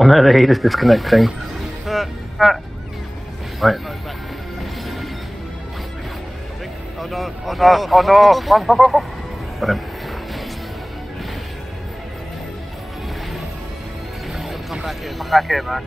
Oh no, the heat is disconnecting. Uh, Right. no, back. I think. Oh no! Oh no! Oh, oh no! Oh, no! Got him. Come back in. Come back here, man.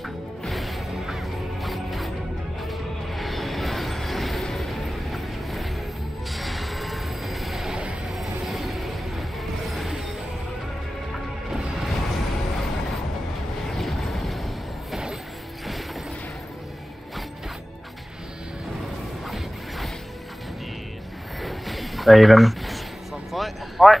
Save him. Front fight. Right.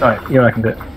Alright, you know I can do it.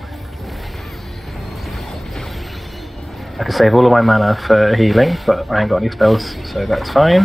I can save all of my mana for healing, but I ain't got any spells, so that's fine.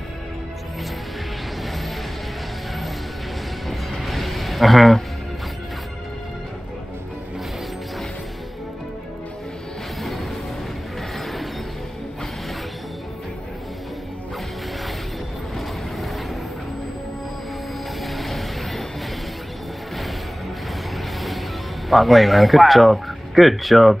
Fuck me, man. Good Wow. job. Good job.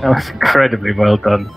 That was incredibly well done.